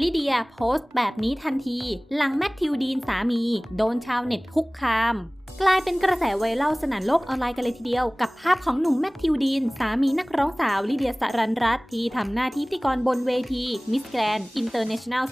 ลิเดียโพสต์แบบนี้ทันที หลังแมทธิวดีนสามี โดนชาวเน็ตคุกคาม กลายเป็นกระแสไวรัลสนั่นโลกออนไลน์กันเลยทีเดียว กับภาพของหนุ่มแมทธิวดีน สามีนักร้องสาวลิเดียสรันรัตที่ทำหน้าที่พิธีกรบนเวทีมิสแกรนด์อินเตอร์เนชั่นแนล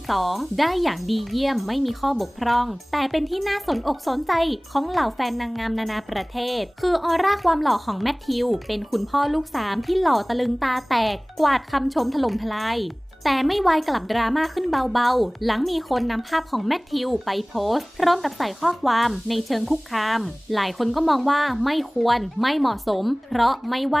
2022 ได้อย่างดีเยี่ยมไม่มีข้อบกพร่อง แต่เป็นที่น่าสนอกสนใจของเหล่าแฟนนางงามนานาประเทศ คือออร่าความหล่อของแมทธิวเป็นคุณพ่อลูกสามที่หล่อตะลึงตาแตกกวาดคำชมถล่มทลาย แต่ไม่ไวกลับดราม่าขึ้นเบาๆ หลังมีคนนำภาพของแมทธิวไปโพสต์ พร้อมกับใส่ข้อความในเชิงคุกคาม หลายคนก็มองว่าไม่ควรไม่เหมาะสม เพราะไม่ว่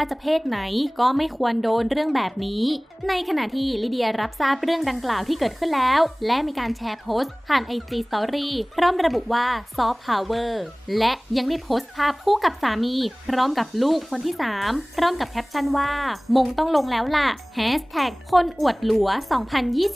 าจะเพศไหนก็ไม่ควรโดนเรื่องแบบนี้ ในขณะที่ลิเดียรับทราบเรื่องดังกล่าวที่เกิดขึ้นแล้ว และมีการแชร์โพสต์ ผ่าน IG Story พร้อมระบุว่า Soft Power และยังได้โพสต์ภาพคู่กับสามี พร้อมกับลูกคนที่ 3 พร้อมกับแคปชั่นว่า มงต้องลงแล้วล่ะ Hashtag คนอวดหลัว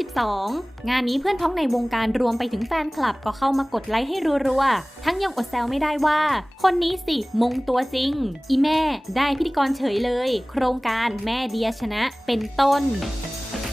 2022 งานนี้เพื่อนพ้องในวงการรวมไปถึงแฟนคลับก็เข้ามากดไลค์ให้รัวๆ ทั้งยังอดแซวไม่ได้ว่า คนนี้สิมงตัวจริง อีแม่ได้พิธีกรเฉยเลย โครงการแม่เดียชนะเป็นต้น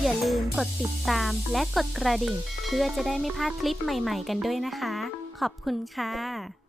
อย่าลืมกดติดตามและกดกระดิ่ง เพื่อจะได้ไม่พลาดคลิปใหม่ๆ กันด้วยนะคะ ขอบคุณค่ะ